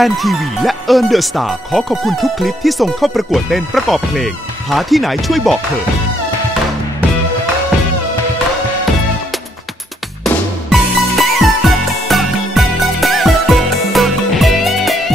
ฟนทีวีและเอิร์นเดอะสตาร์ขอขอบคุณทุกคลิปที่ส่งเข้าประกวดเต้นประกอบเพลง หาที่ไหนช่วยบอกเถอะ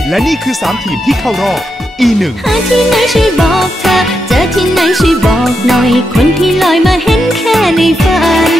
และนี่คือ 3 ทีมที่เข้ารอบ E1 หาที่ไหนช่วยบอกเธอ เจอที่ไหนช่วยบอกหน่อย คนที่ลอยมาเห็นแค่ในฝัน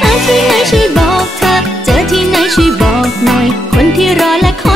หาที่ไหนช่วยบอกเธอ เจอที่ไหนช่วยบอกหน่อย คนที่รอและคอย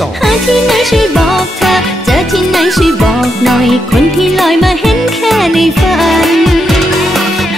E2 หาที่ไหนช่วยบอกเธอ เจอที่ไหนช่วยบอกหน่อย คนที่ลอยมาเห็นแค่ในฝัน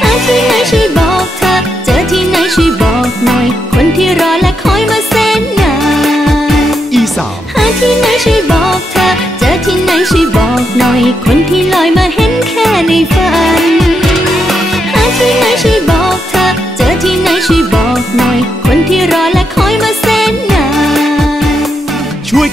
หาที่ไหนช่วยบอกเธอ เจอที่ไหนช่วยบอกหน่อย คนที่รอและคอยมาแสนนาน E3 หาที่ไหนช่วยบอกเธอ เจอที่ไหนช่วยบอกหน่อย คนที่ลอยมาเห็นแค่ใน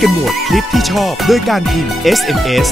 กันโหวตคลิปที่ชอบโดยการพิมพ์ SMS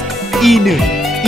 E1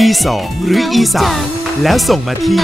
E2 หรือ E3 แล้วส่งมาที่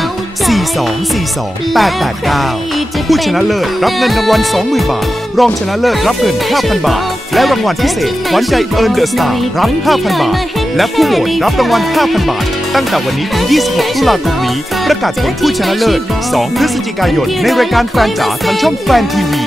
4242889 ผู้ชนะเลิศรับเงินรางวัล 20,000 บาท รองชนะเลิศรับเงิน 5,000 บาท และรางวัลพิเศษขวัญใจเอิร์นเดอะสตาร์รับ 5,000 บาท และผู้โหวตรับรางวัล 5,000 บาท ตั้งแต่วันนี้ถึง 26 ตุลาคมนี้ ประกาศผลผู้ชนะเลิศ 2 พฤศจิกายน ในรายการแฟนจ๋าทางช่องแฟนทีวี